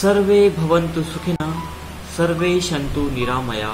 सर्वे भवन्तु सुखिनः, सर्वे सन्तु निरामया,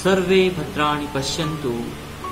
सर्वे भद्राणि पश्यन्तु,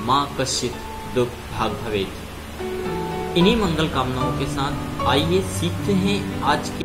माँ कश्चित दुख भाग भवेत। इन्हीं मंगल कामनाओं के साथ आइए सीखते हैं आज की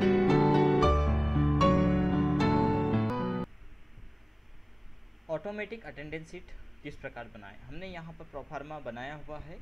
ऑटोमेटिक अटेंडेंस सीट किस प्रकार बनाएँ? हमने यहाँ पर प्रोफार्मा बनाया हुआ है।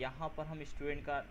यहाँ पर हम स्टूडेंट का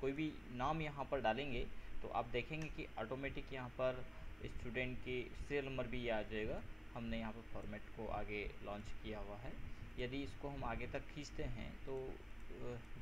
कोई भी नाम यहाँ पर डालेंगे। तो आप देखेंगे कि ऑटोमेटिक यहाँ पर स्टूडेंट की सीरियल नंबर भी आ जाएगा। हमने यहाँ पर फॉर्मेट को आगे लॉन्च किया हुआ है। यदि इसको हम आगे तक खींचते हैं तो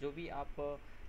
जो भी आप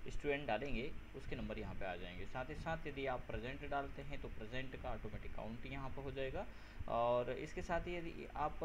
स्टूडेंट डालेंगे, उसके नंबर यहाँ पे आ जाएँगे। साथ ही साथ यदि आप प्रेजेंट डालते हैं तो प्रेजेंट का ऑटोमेटिक काउंट यहाँ पर हो जाएगा। और इसके साथ ही यदि आप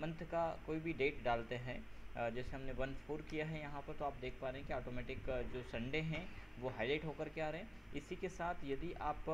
मंथ का कोई भी डेट डालते हैं जैसे हमने वन फोर किया है यहाँ पर तो आप देख पा रहे हैं कि ऑटोमेटिक जो संडे हैं, वो हाईलाइट होकर के आ रहे हैं। इसी के साथ यदि आप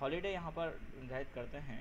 हॉलीडे यहाँ पर निर्धारित करते हैं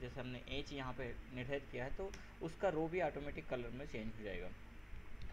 जैसे हमने एच यहाँ पे निर्धारित किया है तो उसका रो भी ऑटोमेटिक कलर में चेंज हो जाएगा।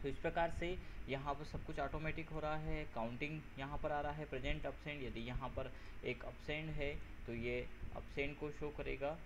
तो इस प्रकार से यहाँ पर सब कुछ ऑटोमेटिक हो रहा है काउंटिंग यहाँ पर आ रहा है प्रेजेंट अपसेंट यदि यहाँ पर एक अपसेंट है तो ये अपसेंट को शो करेगा।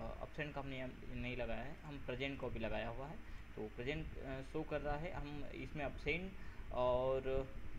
अपसेंट का हमने नहीं लगाया है, हम प्रेजेंट को भी लगाया हुआ है। तो प्रेजेंट शो कर रहा है। हम इसमें अपसेंट और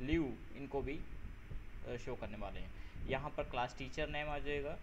लीव इनको भी शो करने वाले हैं। यहाँ पर क्लास टीचर नेम आ जाएगा।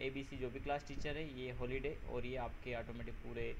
ए बी सी जो भी क्लास टीचर है ये हॉलीडे और ये आपके ऑटोमेटिक पूरे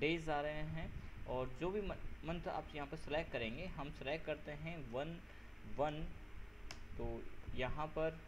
डेज़ आ रहे हैं। और जो भी मंथ आप यहाँ पर सेलेक्ट करेंगे हम सेलेक्ट करते हैं वन वन तो यहाँ पर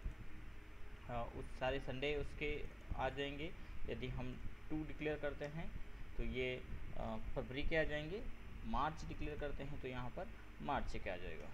अ, उस सारे संडे उसके आ जाएँगे। यदि हम टू डिक्लेयर करते हैं तो ये फरवरी के आ जाएँगे। मार्च डिक्लेयर करते हैं तो यहाँ पर मार्च के आ जाएगा।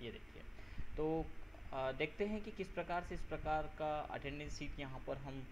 ये देखिए। तो अ, देखते हैं कि किस प्रकार से इस प्रकार का अटेंडेंस सीट यहाँ पर हम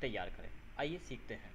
तैयार करें। आइए सीखते हैं।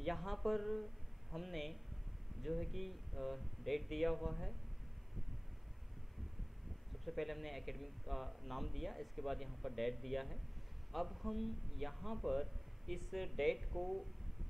यहाँ पर हमने जो है कि डेट दिया हुआ है। सबसे पहले हमने एकेडमी का नाम दिया इसके बाद यहाँ पर डेट दिया है। अब हम यहाँ पर इस डेट को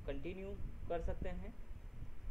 कंटिन्यू कर सकते हैं।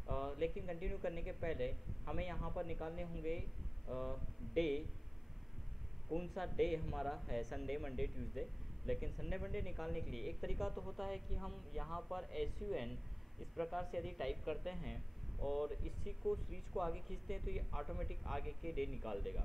अ, लेकिन कंटिन्यू करने के पहले हमें यहाँ पर निकालने होंगे डे कौन सा डे हमारा है? संडे मंडे ट्यूसडे लेकिन संडे मंडे निकालने के लिए एक तरीका तो होता है कि हम यहाँ पर एस यू एन इस प्रकार से यदि टाइप करते हैं और इसी को स्विच को आगे खींचते हैं तो ये ऑटोमेटिक आगे के डे निकाल देगा।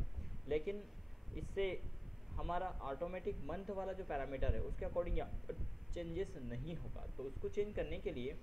लेकिन इससे हमारा ऑटोमेटिक मंथ वाला जो पैरामीटर है, उसके अकॉर्डिंग चेंजेस नहीं होगा तो उसको चेंज करने के लिए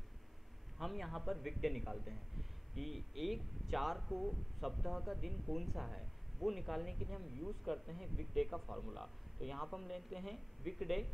हम यहाँ पर वीक डे निकालते हैं कि एक चार को सप्ताह का दिन कौन सा है, वो निकालने के लिए हम यूज़ करते हैं वीक डे का फार्मूला तो यहाँ पर हम लेते हैं वीक डे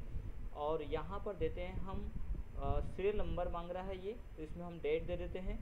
और यहाँ पर देते हैं हम सीरियल नंबर मांग रहा है ये तो इसमें हम डेट दे देते हैं।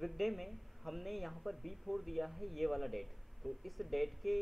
वीक डे में हमने यहाँ पर बी फोर दिया है ये वाला डेट तो इस डेट के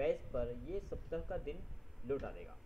बेस पर ये सप्ताह का दिन लौटा देगा।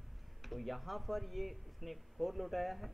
तो यहाँ पर ये इसने फोर लौटाया है।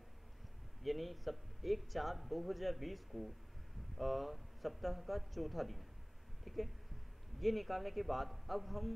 यानी सब, एक चार 2020 को सप्ताह का चौथा दिन है। ठीक है? ये निकालने के बाद अब हम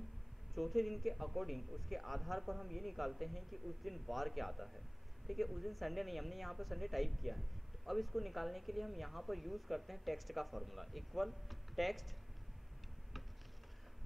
चौथे दिन के अकॉर्डिंग उसके आधार पर हम ये निकालते हैं कि उस दिन वार क्या आता है। ठीक है? उस दिन संडे नहीं, हमने यहाँ पर संडे टाइप किया है। तो अब इसको निकालने के लिए हम यहाँ पर यूज़ करते हैं टेक्स्ट का फॉर्मूला। इक्वल टेक्स्ट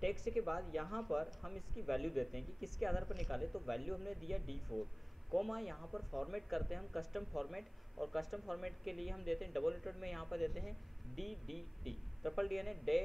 टेक्स्ट के बाद यहाँ पर हम इसकी वैल्यू देते हैं कि किसके आधार पर निकाले तो वैल्यू हमने दिया डी फोर कोमा यहाँ पर फॉर्मेट करते हैं हम कस्टम फॉर्मेट और कस्टम फॉर्मेट के लिए हम देते हैं डबल रिटर्न में यहाँ पर देते हैं D D D triple D यानी डे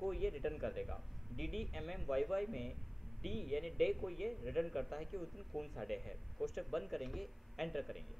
को ये रिटर्न कर देगा. D D M M Y Y में डी यानी डे को ये रिटर्न करता है कि उस दिन कौन सा डे है. कोष्टक बंद करेंगे एंटर करेंगे.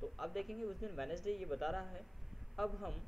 तो अब देखेंगे उस दिन वेनसडे ये बता रहा है. अब हम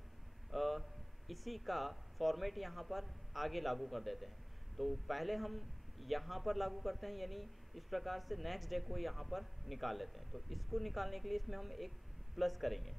इसी का फॉर्मेट यहाँ पर आगे लागू कर देते हैं। तो पहले हम यहाँ पर लागू करते हैं, यानी इस प्रकार से नेक्स्ट डे को यहाँ पर निकाल लेते हैं। तो इसको निकालने के लिए इसमें हम एक प्लस करेंगे।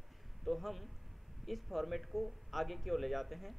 तो हम इस फॉर्मेट को आगे की ओर ले जाते हैं।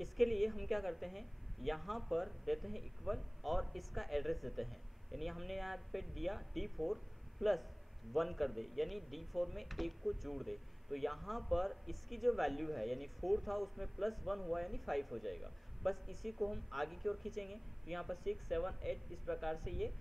इसके लिए हम क्या करते हैं, यहाँ पर देते हैं इक्वल और इसका एड्रेस देते हैं। यानी हमने यहाँ पे दिया डी फोर प्लस वन कर दे, यानी डी फोर में एक को जोड़ दे। तो यहाँ पर इसकी जो वैल्यू है यानी फोर था उसमें प्लस वन हुआ यानी फाइव हो जाएगा। बस इसी को हम आगे की ओर खींचेंगे। तो यहाँ पर सिक्स सेवन एट इस प्रकार से ये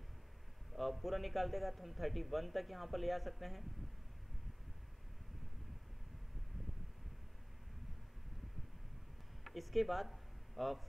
पूरा निकाल देगा। तो हम थर्टी वन तक यहाँ पर ले आ सकते हैं। इसके बाद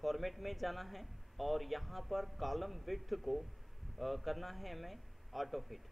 फॉर्मेट में जाना है और यहाँ पर कॉलम विथ को आ, करना है हमें ऑटो फिट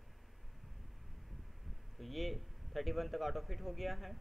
तो ये 31 तक ऑटो फिट हो गया है।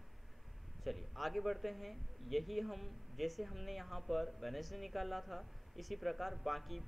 चलिए, आगे बढ़ते हैं। यही हम, जैसे हमने यहाँ पर वेनेसडे निकाला था, इसी प्रकार बाकी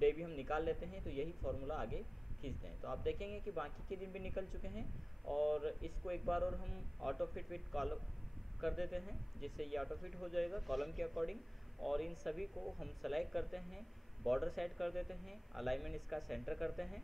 डे भी हम निकाल लेते हैं तो यही फॉर्मूला आगे खींचते हैं। तो आप देखेंगे कि बाकी के दिन भी निकल चुके हैं, और इसको एक बार और हम ऑटो फिट विथ कॉलम कर देते हैं, जिससे ये ऑटो फिट हो जाएगा कॉलम के अकॉर्डिंग और इन सभी को हम सेलेक्ट करते हैं बॉर्डर सेट कर देते हैं अलाइनमेंट इसका सेंटर करते हैं,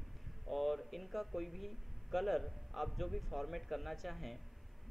और इनका कोई भी कलर आप जो भी फॉर्मेट करना चाहें,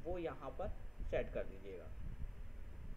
वो यहाँ पर सेट कर दीजिएगा।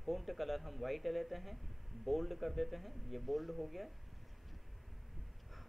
फोन्ट कलर हम वाइट लेते हैं बोल्ड कर देते हैं, ये बोल्ड हो गया।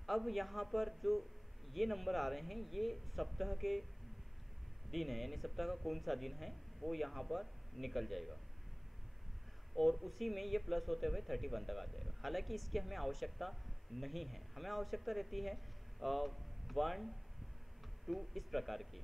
अब यहाँ पर जो ये नंबर आ रहे हैं, ये सप्ताह के दिन है, यानी सप्ताह का कौन सा दिन है, वो यहाँ पर निकल जाएगा। और उसी में ये प्लस होते हुए थर्टी वन तक आ जाएगा। हालाँकि इसकी हमें आवश्यकता नहीं है। हमें आवश्यकता रहती है वन टू इस प्रकार की।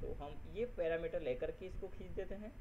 तो हम ये पैरामीटर लेकर के इसको खींच देते हैं।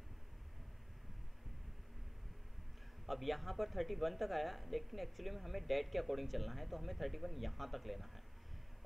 अब यहाँ पर 31 तक आया, लेकिन एक्चुअली में हमें डेट के अकॉर्डिंग चलना है तो हमें 31 यहाँ तक लेना है।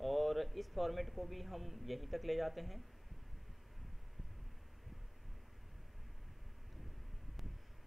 और इस फॉर्मेट को भी हम यहीं तक ले जाते हैं।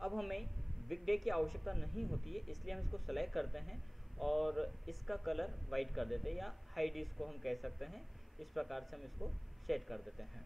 अब हमें विक डे की आवश्यकता नहीं होती है, इसलिए हम इसको सेलेक्ट करते हैं और इसका कलर वाइट कर देते हैं, या हाइड इसको हम कह सकते हैं। इस प्रकार से हम इसको सेट कर देते हैं।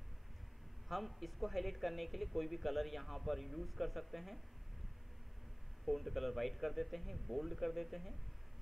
हम इसको हाईलाइट करने के लिए कोई भी कलर यहाँ पर यूज़ कर सकते हैं। फोन्ट कलर वाइट कर देते हैं बोल्ड कर देते हैं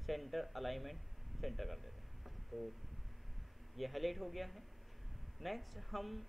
सेंटर अलाइनमेंट सेंटर कर देते हैं। तो ये हाईलाइट हो गया है। नेक्स्ट हम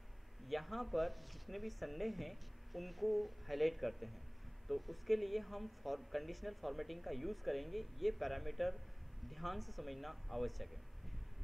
यहाँ पर जितने भी संडे हैं, उनको हाईलाइट करते हैं। तो उसके लिए हम फॉर कंडीशनल फॉर्मेटिंग का यूज़ करेंगे। ये पैरामीटर ध्यान से समझना आवश्यक है।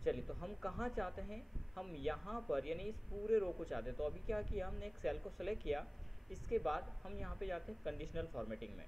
चलिए तो हम कहाँ चाहते हैं? हम यहाँ पर यानी इस पूरे रो को चाहते हैं। तो अभी क्या किया हमने? एक सेल को सेलेक्ट किया। इसके बाद हम यहाँ पे जाते हैं कंडीशनल फॉर्मेटिंग में।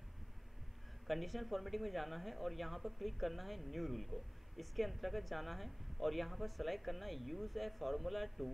कंडीशनल फॉर्मेटिंग में जाना है और यहाँ पर क्लिक करना है न्यू रूल को। इसके अंतर्गत जाना है और यहाँ पर सेलेक्ट करना है use a formula to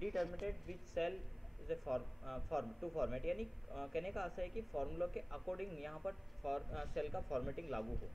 determinate which cell is a form to format यानी uh, कहने का आशा है कि फार्मूला के अकॉर्डिंग यहाँ पर सेल uh, का फॉर्मेटिंग लागू हो।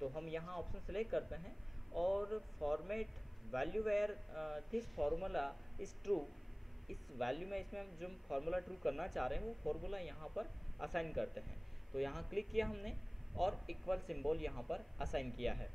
तो हम यहाँ ऑप्शन सेलेक्ट करते हैं। और format value where this formula is true इस वैल्यू में इसमें हम जो फार्मूला ट्रू करना चाह रहे हैं, वो फार्मूला यहाँ पर असाइन करते हैं। तो यहाँ क्लिक किया हमने और इक्वल सिंबल यहाँ पर असाइन किया है।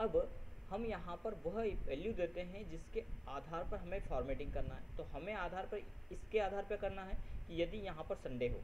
अब हम यहाँ पर वह वैल्यू देते हैं जिसके आधार पर हमें फॉर्मेटिंग करना है। तो हमें आधार पर, इसके आधार पर करना है कि यदि यहाँ पर संडे हो,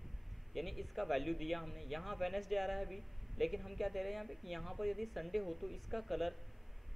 यानी इसका वैल्यू दिया हमने। यहाँ वेनेसडे आ रहा है अभी लेकिन हम क्या दे रहे हैं यहाँ पे कि यहाँ पर यदि संडे हो तो इसका कलर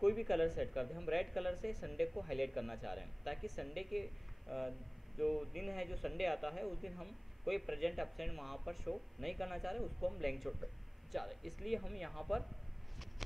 कोई भी कलर सेट कर दें। हम रेड कलर से संडे को हाईलाइट करना चाह रहे हैं, ताकि संडे के जो दिन है, जो संडे आता है, उस दिन हम कोई प्रेजेंट एबसेंट वहाँ पर शो नहीं करना चाह रहे, उसको हम ब्लैंक छोड़ चाह रहे इसलिए हम यहाँ पर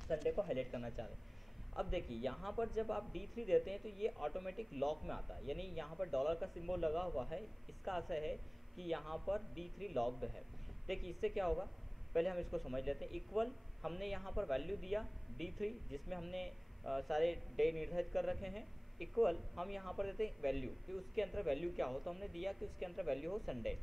संडे को हाईलाइट करना चाह रहे हैं। अब देखिए, यहाँ पर जब आप D3 देते हैं तो ये ऑटोमेटिक लॉक में आता है। यानी यहाँ पर डॉलर का सिंबल लगा हुआ है, इसका आशय है कि यहाँ पर D3 लॉक्ड है। देखिए, इससे क्या होगा? पहले हम इसको समझ लेते हैं। इक्वल हमने यहाँ पर वैल्यू दिया D3 जिसमें हमने आ, सारे डे निर्धारित कर रखे हैं। इक्वल हम यहाँ पर देते हैं वैल्यू कि उसके अंदर वैल्यू क्या हो। तो हमने दिया कि उसके अंदर वैल्यू हो संडे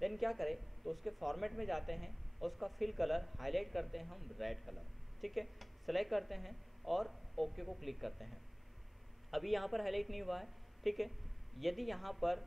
देन क्या करें? तो उसके फॉर्मेट में जाते हैं उसका फिल कलर हाईलाइट करते हैं हम रेड कलर ठीक है? सेलेक्ट करते हैं और ओके को क्लिक करते हैं। अभी यहाँ पर हाईलाइट नहीं हुआ है। ठीक है? यदि यहाँ पर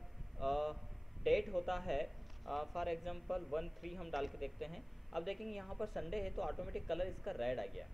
डेट होता है फॉर एग्जांपल वन थ्री हम डाल के देखते हैं। अब देखेंगे यहाँ पर संडे है तो ऑटोमेटिक कलर इसका रेड आ गया।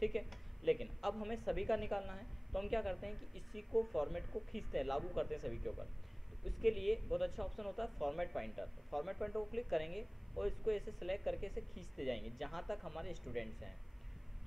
ठीक है? लेकिन अब हमें सभी का निकालना है तो हम क्या करते हैं कि इसी को फॉर्मेट को खींचते हैं, लागू करते हैं सभी के ऊपर। तो इसके लिए बहुत अच्छा ऑप्शन होता है फॉर्मेट पॉइंटर तो फॉर्मेट पॉइंटर को क्लिक करेंगे और इसको ऐसे सेलेक्ट करके इसे खींचते जाएँगे, जहाँ तक हमारे स्टूडेंट्स हैं।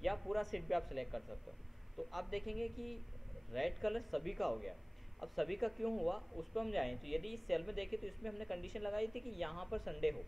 या पूरा सीट भी आप सेलेक्ट कर सकते हो। तो आप देखेंगे कि रेड कलर सभी का हो गया। अब सभी का क्यों हुआ? उस पर हम जाएँ। तो यदि इस सेल में देखें तो इसमें हमने कंडीशन लगाई थी कि यहाँ पर संडे हो।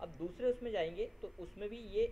अब दूसरे उसमें जाएँगे तो उसमें भी ये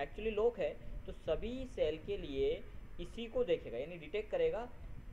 एक्चुअली लॉक है तो सभी सेल के लिए इसी को देखेगा, यानी डिटेक्ट करेगा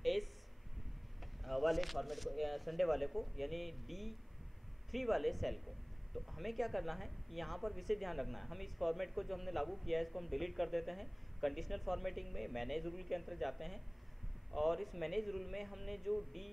एस वाले फॉर्मेट को संडे वाले को, यानी डी थ्री वाले सेल को। तो हमें क्या करना है, यहाँ पर विशेष ध्यान रखना है। हम इस फॉर्मेट को जो हमने लागू किया है, इसको हम डिलीट कर देते हैं। कंडीशनल फॉर्मेटिंग में मैनेज रूल के अंतर जाते हैं और इस मैनेज रूल में हमने जो डी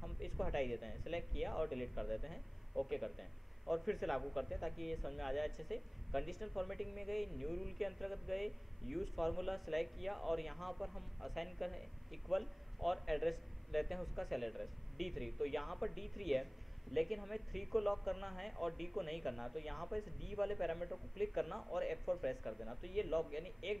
हम इसको हटाई देते हैं सेलेक्ट किया और डिलीट कर देते हैं। ओके करते हैं। और फिर से लागू करते हैं ताकि ये समझ में आ जाए अच्छे से। कंडीशनल फॉर्मेटिंग में गए न्यू रूल के अंतर्गत गए यूज़ फार्मूला सेलेक्ट किया और यहाँ पर हम असाइन करें इक्वल और एड्रेस लेते हैं उसका सेल एड्रेस डी थ्री तो यहाँ पर डी थ्री है, लेकिन हमें थ्री को लॉक करना है और डी को नहीं करना। तो यहाँ पर इस डी वाले पैरामीटर को क्लिक करना और एफ़ फोर प्रेस कर देना। तो ये लॉक यानी एक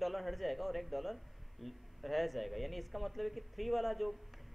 डॉलर हट जाएगा और एक डॉलर रह जाएगा। यानी इसका मतलब है कि थ्री वाला जो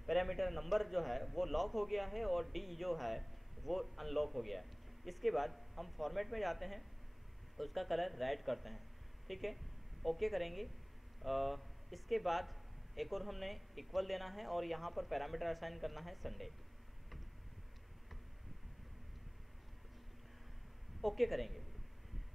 पैरामीटर नंबर जो है, वो लॉक हो गया है और डी जो है, वो अनलॉक हो गया है। इसके बाद हम फॉर्मेट में जाते हैं, उसका कलर रेड करते हैं, ठीक है? ओके करेंगे। इसके बाद एक और हमने इक्वल देना है और यहाँ पर पैरामीटर असाइन करना है संडे ओके करेंगे।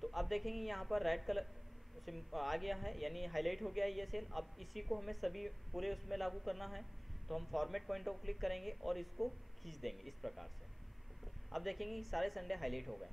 तो अब देखेंगे यहाँ पर रेड कलर आ गया है, यानी हाईलाइट हो गया है ये सेल अब इसी को हमें सभी, पूरे उसमें लागू करना है। तो हम फॉर्मेट पॉइंट को क्लिक करेंगे और इसको खींच देंगे इस प्रकार से। अब देखेंगे सारे संडे हाईलाइट हो गए।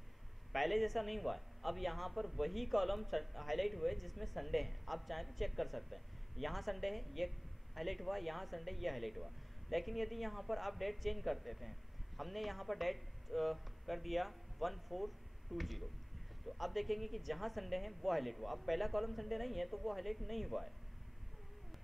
पहले जैसा नहीं हुआ अब यहाँ पर वही कॉलम हाईलाइट हुए जिसमें संडे हैं। आप चाहें तो चेक कर सकते हैं। यहाँ संडे है, ये हाईलाइट हुआ, यहाँ संडे, ये हाईलाइट हुआ। लेकिन यदि यहाँ पर आप डेट चेंज कर देते हैं, हमने यहाँ पर डेट कर दिया वन फोर टू ज़ीरो तो अब देखेंगे कि जहाँ संडे है, वो हाईलाइट हुआ। अब पहला कॉलम संडे नहीं है तो वो हाईलाइट नहीं हुआ है।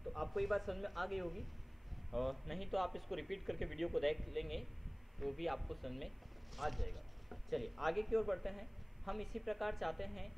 तो आपको ये बात समझ में आ गई होगी। नहीं तो आप इसको रिपीट करके वीडियो को देख लेंगे तो भी आपको समझ में आ जाएगा। चलिए, आगे की ओर बढ़ते हैं। हम इसी प्रकार चाहते हैं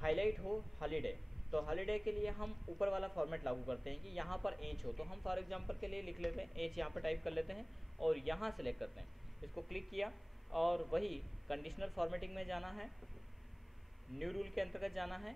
हाईलाइट हो हॉलीडे। तो हॉलीडे के लिए हम ऊपर वाला फॉर्मेट लागू करते हैं कि यहाँ पर एच हो। तो हम फॉर एग्जांपल के लिए लिख लेते हैं, एच यहाँ पर टाइप कर लेते हैं और यहाँ सेलेक्ट करते हैं। इसको क्लिक किया और वही कंडीशनल फॉर्मेटिंग में जाना है, न्यू रूल के अंतर्गत जाना है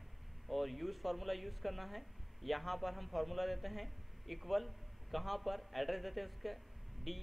और यूज़ फार्मूला यूज़ करना है। यहाँ पर हम फार्मूला देते हैं इक्वल, कहाँ पर एड्रेस देते हैं उसके, डी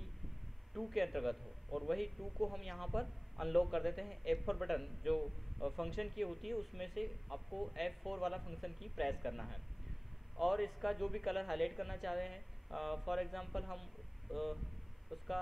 टू के अंतर्गत हो और वही टू को हम यहाँ पर अनलॉक कर देते हैं। एफ़ फोर बटन जो फ़ंक्शन की होती है उसमें से आपको एफ़ फोर वाला फ़ंक्शन की प्रेस करना है। और इसका जो भी कलर हाईलाइट करना चाह रहे हैं फॉर एग्ज़ाम्पल हम आ, उसका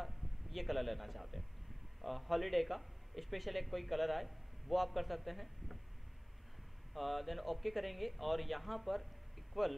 ये कलर लेना चाहते हैं। हॉलीडे का स्पेशल एक कोई कलर आए वो आप कर सकते हैं। देन ओके करेंगे और यहाँ पर इक्वल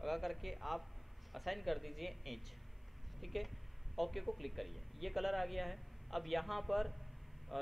लगा करके आप असाइन कर दीजिए इंच ठीक है? ओके को क्लिक करिए। ये कलर आ गया है। अब यहाँ पर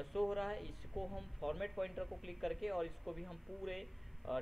शो हो रहा है। इसको हम फॉर्मेट पॉइंटर को क्लिक करके और इसको भी हम पूरे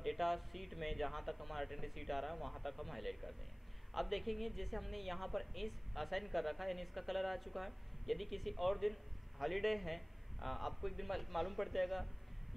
डेटा सीट में जहाँ तक हमारा अटेंडेंस सीट आ रहा है, वहाँ तक हम हाईलाइट कर देंगे। अब देखेंगे, जैसे हमने यहाँ पर इंच असाइन कर रखा है, यानी इसका कलर आ चुका है। यदि किसी और दिन हॉलीडे है आपको एक दिन मालूम पड़ जाएगा,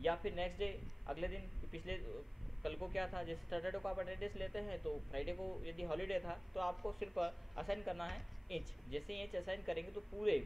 या फिर नेक्स्ट डे, अगले दिन, पिछले कल को क्या था, जैसे सैटरडे को आप अटेंडेंस लेते हैं तो फ्राइडे को यदि हॉलीडे था तो आपको सिर्फ़ असाइन करना है इंच जैसे इंच असाइन करेंगे तो पूरे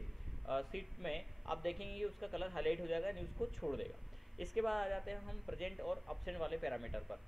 सीट में आप देखेंगे कि उसका कलर हाईलाइट हो जाएगा यानी उसको छोड़ देगा। इसके बाद आ जाते हैं हम प्रेजेंट और अपसेंट वाले पैरामीटर पर।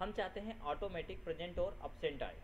हम चाहते हैं ऑटोमेटिक प्रेजेंट और अपसेंट आए।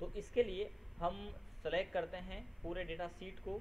तो इसके लिए हम सेलेक्ट करते हैं पूरे डेटा सीट को।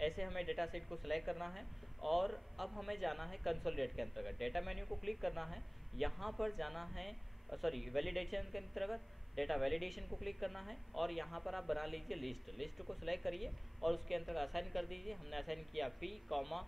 ऐसे हमें डेटा सेट को सिलेक्ट करना है। और अब हमें जाना है कंसोलिडेट के अंतर्गत। डेटा मेन्यू को क्लिक करना है। यहाँ पर जाना है सॉरी वैलिडेशन के अंतर्गत। डेटा वैलिडेशन को क्लिक करना है और यहाँ पर आप बना लीजिए लिस्ट लिस्ट को सिलेक्ट करिए और उसके अंतर्गत असाइन कर दीजिए। हमने असाइन किया पी कॉमा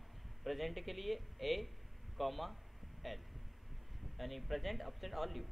प्रेजेंट के लिए ए कॉमा एल यानी प्रेजेंट अपसेंट और ल्यू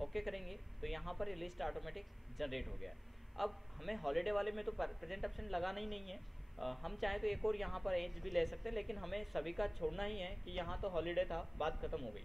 ओके करेंगे? तो यहाँ पर ये लिस्ट ऑटोमेटिक जनरेट हो गया। अब हमें हॉलीडे वाले में तो प्रेजेंट ऑप्शन लगाना ही नहीं है। हम चाहें तो एक और यहाँ पर एज भी ले सकते हैं, लेकिन हमें सभी का छोड़ना ही है कि यहाँ तो हॉलीडे था, बात ख़त्म हो गई।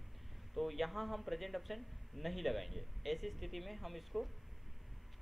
तो यहाँ हम प्रेजेंट ऑप्शन नहीं लगाएँगे। ऐसी स्थिति में हम इसको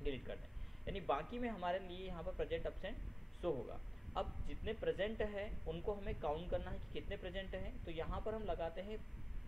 डिलीट कर दें। यानी बाकी में हमारे लिए यहाँ पर प्रेजेंट ऑप्शन शो होगा। अब जितने प्रेजेंट है, उनको हमें काउंट करना है कि कितने प्रेजेंट हैं तो यहाँ पर हम लगाते हैं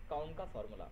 काउंट का फॉर्मूला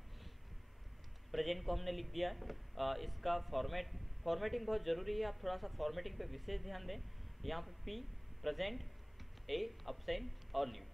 प्रेजेंट को हमने लिख दिया है। इसका फॉर्मेट फॉर्मेटिंग बहुत ज़रूरी है। आप थोड़ा सा फॉर्मेटिंग पे विशेष ध्यान दें। यहाँ पर पी प्रेजेंट ए अपसेंट और लीव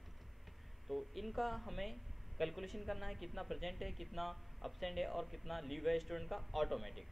तो इनका हमें कैलकुलेशन करना है कितना प्रेजेंट है, कितना अपसेंट है और कितना लीव है स्टूडेंट का ऑटोमेटिक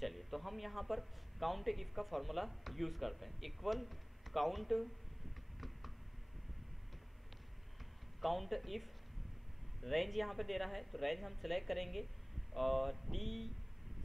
चलिए तो हम यहाँ पर काउंट इफ़ का फॉर्मूला यूज़ करते हैं. Equal count count if range यहाँ पे दे रहा है तो रेंज हम सेलेक्ट करेंगे और डी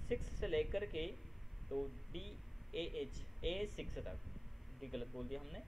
सिक्स से लेकर के तो D A H A six तक. डी गलत बोल दिया हमने।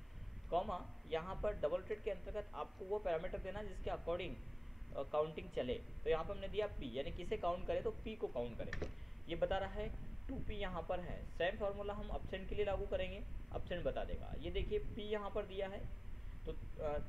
कॉमा, यहाँ पर डबल ट्रेड के अंतर्गत आपको वो पैरामीटर देना जिसके अकॉर्डिंग काउंटिंग चले। तो यहाँ पर हमने दिया पी यानी किसे काउंट करें तो पी को काउंट करें। ये बता रहा है टू पी यहाँ पर है। सेम फार्मूला हम अपसेंट के लिए लागू करेंगे। अपसेंट बता देगा। ये देखिए पी यहाँ पर दिया है। तो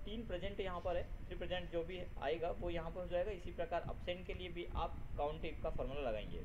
तीन प्रेजेंट यहाँ पर है। थ्री प्रेजेंट जो भी आएगा, वो यहाँ पर हो जाएगा। इसी प्रकार अपसेंट के लिए भी आप काउंट का फॉर्मूला लगाएँगे।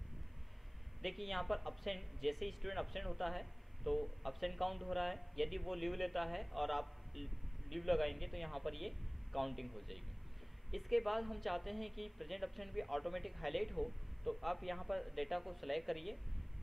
देखिए, यहाँ पर अपसेंट जैसे ही स्टूडेंट अपसेंट होता है तो अपसेंट काउंट हो रहा है। यदि वो लीव लेता है और आप लीव लगाएँगे तो यहाँ पर ये काउंटिंग हो जाएगी। इसके बाद हम चाहते हैं कि प्रेजेंट अपसेंट भी ऑटोमेटिक हाईलाइट हो तो आप यहाँ पर डेटा को सिलेक्ट करिए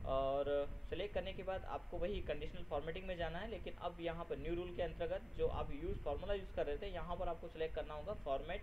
और सेलेक्ट करने के बाद आपको वही कंडीशनल फॉर्मेटिंग में जाना है, लेकिन अब यहाँ पर न्यू रूल के अंतर्गत जो आप यूज़ फार्मूला यूज़ कर रहे थे, यहाँ पर आपको सेलेक्ट करना होगा format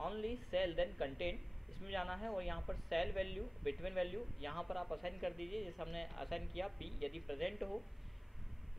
only cell then content इसमें जाना है और यहाँ पर सेल वैल्यू बिटवीन वैल्यू यहाँ पर आप असाइन कर दीजिए। जैसे हमने असाइन किया पी यदि प्रेजेंट हो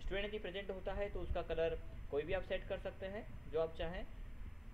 स्टूडेंट यदि प्रेजेंट होता है तो उसका कलर कोई भी आप सेट कर सकते हैं, जो आप चाहें।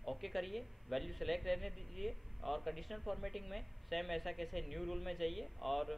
ओके करिए वैल्यू सेलेक्ट रहने दीजिए और कंडीशनल फॉर्मेटिंग में सेम ऐसा कैसे न्यू रूल में जाइए और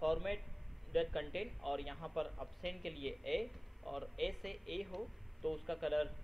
फॉर्मेट दैट कंटेंट और यहाँ पर अपसेंट के लिए ए और ए से ए हो तो उसका कलर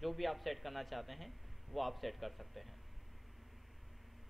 जो भी आप सेट करना चाहते हैं, वो आप सेट कर सकते हैं।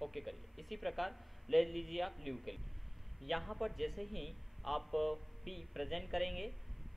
ओके करिए। इसी प्रकार ले लीजिए आप लीव के लिए। यहाँ पर जैसे ही आप पी प्रेजेंट करेंगे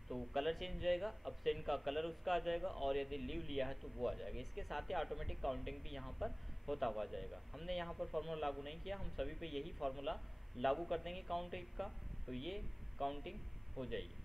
तो कलर चेंज हो जाएगा अपसेंट का कलर उसका आ जाएगा और यदि लीव लिया है तो वो आ जाएगा। इसके साथ ही ऑटोमेटिक काउंटिंग भी यहाँ पर होता हुआ जाएगा। हमने यहाँ पर फॉर्मूला लागू नहीं किया, हम सभी पे यही फार्मूला लागू कर देंगे काउंटिंग का तो ये काउंटिंग हो जाएगी।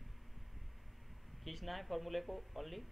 खींचना है फॉर्मूले को ओनली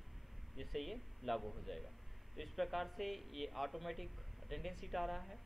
जिससे ये लागू हो जाएगा। तो इस प्रकार से ये ऑटोमेटिक अटेंडेंस सीट आ रहा है।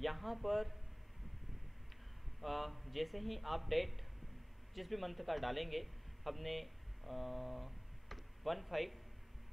यहाँ पर जैसे ही आप डेट जिस भी मंथ का डालेंगे, हमने वन फाइव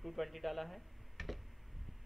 टू ट्वेंटी डाला है।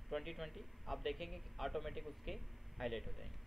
ट्वेंटी ट्वेंटी आप देखेंगे कि ऑटोमेटिक उसके हाईलाइट हो जाएँगे।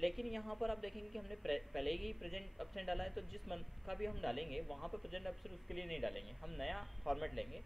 लेकिन यहाँ पर आप देखेंगे कि हमने पहले ही प्रेजेंट ऑप्शन डाला है तो जिस मंथ का भी हम डालेंगे, वहाँ पर प्रेजेंट ऑप्शन उसके लिए नहीं डालेंगे। हम नया फॉर्मेट लेंगे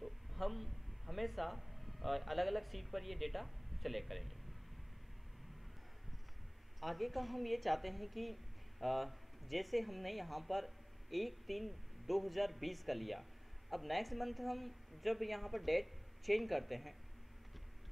तो हम हमेशा अलग अलग सीट पर ये डेटा सेलेक्ट करेंगे। आगे का हम ये चाहते हैं कि जैसे हमने यहाँ पर एक तीन 2020 का लिया। अब नेक्स्ट मंथ हम जब यहाँ पर डेट चेंज करते हैं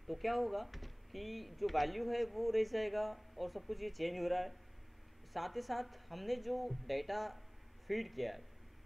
तो क्या होगा कि जो वैल्यू है वो रह जाएगा और सब कुछ ये चेंज हो रहा है। साथ ही साथ हमने जो डेटा फ़ीड किया है,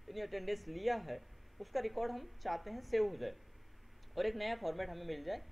यानी अटेंडेंस लिया है, उसका रिकॉर्ड हम चाहते हैं सेव हो जाए और एक नया फॉर्मेट हमें मिल जाए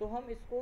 तो हम इसको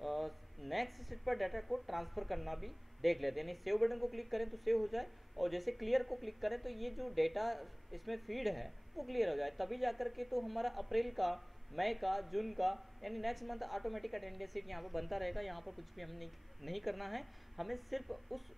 नेक्स्ट सीट पर डाटा को ट्रांसफ़र करना भी देख लेते हैं। यानी सेव बटन को क्लिक करें तो सेव हो जाए और जैसे क्लियर को क्लिक करें तो ये जो डेटा इसमें फ़ीड है, वो क्लियर हो जाए। तभी जा के तो हमारा अप्रैल का, मई का, जून का, यानी next month automatic attendance sheet यहाँ पर बनता रहेगा। यहाँ पर कुछ भी हमने नहीं करना है। हमें सिर्फ़ उस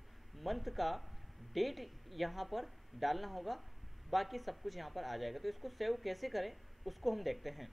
मंथ का डेट यहाँ पर डालना होगा। बाकी सब कुछ यहाँ पर आ जाएगा। तो इसको सेव कैसे करें, उसको हम देखते हैं।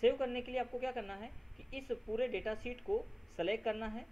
सेव करने के लिए आपको क्या करना है? इस पूरे डेटा सीट को सेलेक्ट करना है।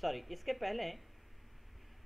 सॉरी इसके पहले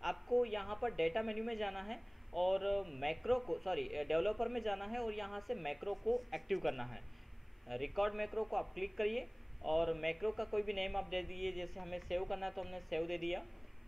आपको यहाँ पर डेटा मेन्यू में जाना है और मैक्रो को सॉरी डेवलपर में जाना है और यहाँ से मैक्रो को एक्टिव करना है। रिकॉर्ड मैक्रो को आप क्लिक करिए और मैक्रो का कोई भी नेम आप दे दीजिए, जैसे हमें सेव करना है तो हमने सेव दे दिया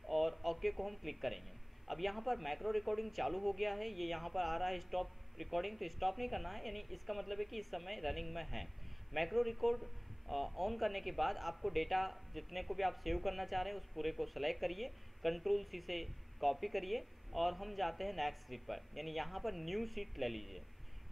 और ओके को हम क्लिक करेंगे। अब यहाँ पर मैक्रो रिकॉर्डिंग चालू हो गया है, ये यहाँ पर आ रहा है स्टॉप रिकॉर्डिंग तो स्टॉप नहीं करना है, यानी इसका मतलब है कि इस समय रनिंग में है। मैक्रो रिकॉर्ड ऑन करने के बाद आपको डेटा जितने को भी आप सेव करना चाह रहे हैं उस पूरे को सेलेक्ट करिए कंट्रोल सी से कॉपी करिए और हम जाते हैं नेक्स्ट सीट पर। यानी यहाँ पर न्यू सीट ले लीजिए।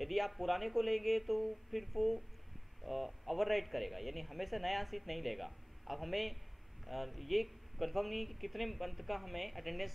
यदि आप पुराने को लेंगे तो फिर वो ओवर करेगा। यानी हमेशा नया सीट नहीं लेगा। अब हमें आ, ये कंफर्म नहीं कि कितने मंथ का हमें अटेंडेंस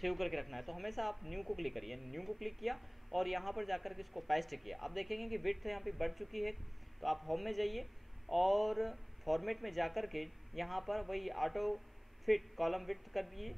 सेव करके रखना है। तो हमेशा आप न्यू को क्लिक करिए। न्यू को क्लिक किया और यहाँ पर जाकर के इसको पेस्ट किया। आप देखेंगे कि विथ यहाँ पे बढ़ चुकी है। तो आप होम में जाइए। और फॉर्मेट में जाकर के यहाँ पर वही ऑटो फिट कॉलम विथ कर दिए।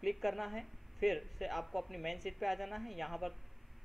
क्लिक करना है, फिर से आपको अपनी मेन सीट पे आ जाना है, यहाँ पर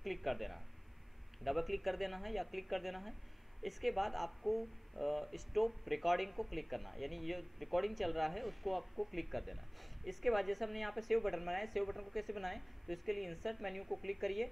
क्लिक कर देना है। डबल क्लिक कर देना है या क्लिक कर देना है। इसके बाद आपको स्टॉप रिकॉर्डिंग को क्लिक करना है। यानी ये रिकॉर्डिंग चल रहा है, उसको आपको क्लिक कर देना है। इसके बाद जैसे हमने यहाँ पे सेव बटन बनाया सेव बटन को कैसे बनाएँ? तो इसके लिए इंसर्ट मेन्यू को क्लिक करिए।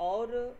और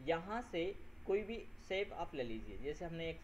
यहाँ से कोई भी सेप आप ले लीजिए। जैसे हमने एक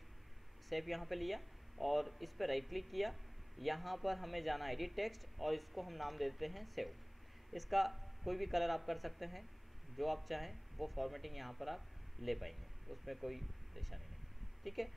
सेप यहाँ पे लिया और इस पर राइट क्लिक किया। यहाँ पर हमें जाना एडिट टेक्स्ट और इसको हम नाम देते हैं सेव इसका कोई भी कलर आप कर सकते हैं। जो आप चाहें वो फॉर्मेटिंग यहाँ पर आप ले पाएँगे। उसमें कोई परेशानी नहीं। ठीक है?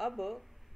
अब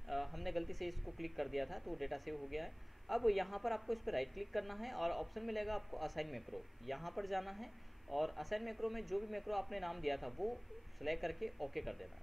आ, हमने गलती से इसको क्लिक कर दिया था तो डेटा सेव हो गया है। अब यहाँ पर आपको इस पर राइट क्लिक करना है और ऑप्शन मिलेगा आपको असाइन मैक्रो यहाँ पर जाना है और असाइन मैक्रो में जो भी मैक्रो आपने नाम दिया था, वो सिलेक्ट करके ओके कर देना।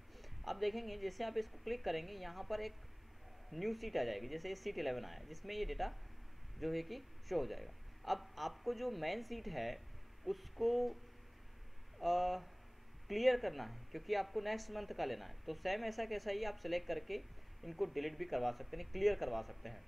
अब देखेंगे, जैसे आप इसको क्लिक करेंगे, यहाँ पर एक न्यू सीट आ जाएगी, जैसे सीट इलेवन आया, जिसमें ये डेटा जो है कि शो हो जाएगा। अब आपको जो मेन सीट है, उसको क्लियर करना है, क्योंकि आपको नेक्स्ट मंथ का लेना है। तो सेम ऐसा कैसा ही आप सिलेक्ट करके इनको डिलीट भी करवा सकते हैं क्लियर करवा सकते हैं।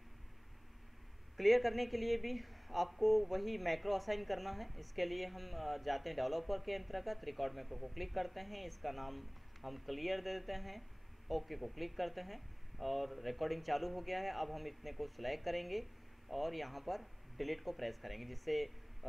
क्लियर करने के लिए भी आपको वही मैक्रो असाइन करना है। इसके लिए हम जाते हैं डेवलपर के अंतर्गत रिकॉर्ड मैक्रो को क्लिक करते हैं। इसका नाम हम क्लियर दे देते हैं। ओके को क्लिक करते हैं और रिकॉर्डिंग चालू हो गया है। अब हम इतने को सिलेक्ट करेंगे और यहाँ पर डिलीट को प्रेस करेंगे, जिससे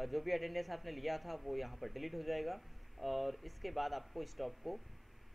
जो भी अटेंडेंस आपने लिया था, वो यहाँ पर डिलीट हो जाएगा और इसके बाद आपको स्टॉप को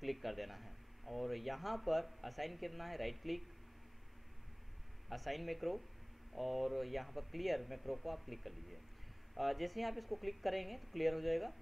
क्लिक कर देना है। और यहाँ पर असाइन करना है राइट क्लिक असाइन मैक्रो और यहाँ पर क्लियर मैक्रो को आप क्लिक कर लीजिए। जैसे ही आप इसको क्लिक करेंगे तो क्लियर हो जाएगा।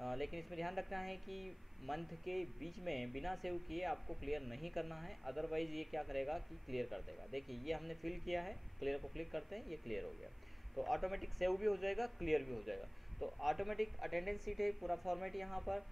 आ, लेकिन इसमें ध्यान रखना है कि मंथ के बीच में बिना सेव किए आपको क्लियर नहीं करना है। अदरवाइज़ ये क्या करेगा कि क्लियर कर देगा। देखिए ये हमने फिल किया है। क्लियर को क्लिक करते हैं ये क्लियर हो गया। तो ऑटोमेटिक सेव भी हो जाएगा क्लियर भी हो जाएगा। तो ऑटोमेटिक अटेंडेंस सीट है पूरा फॉर्मेट यहाँ पर।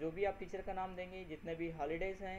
जो भी आप टीचर का नाम देंगे जितने भी हॉलीडेज़ हैं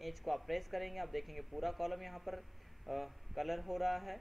एज को आप प्रेस करेंगे आप देखेंगे पूरा कॉलम यहाँ पर। कलर हो रहा है।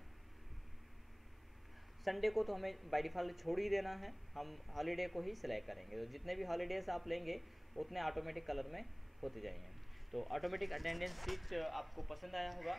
संडे को तो हमें बाई डिफ़ॉल्ट छोड़ ही देना है। हम हॉलीडे को ही सिलेक्ट करेंगे। तो जितने भी हॉलीडेज आप लेंगे, उतने ऑटोमेटिक कलर में होते जाएँगे। तो ऑटोमेटिक अटेंडेंस सीट आपको पसंद आया होगा।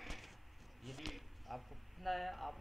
यदि आपको पसंद आया, आप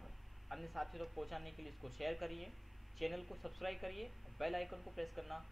अन्य साथी लोग पहुँचाने के लिए इसको शेयर करिए। चैनल को सब्सक्राइब करिए। बेल आइकन को प्रेस करना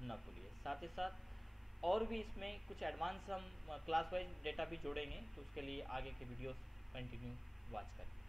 ना भूलिए। साथ ही साथ और भी इसमें कुछ एडवांस हम क्लास वाइज डेटा भी जोड़ेंगे तो उसके लिए आगे के वीडियोस कंटिन्यू वॉच करें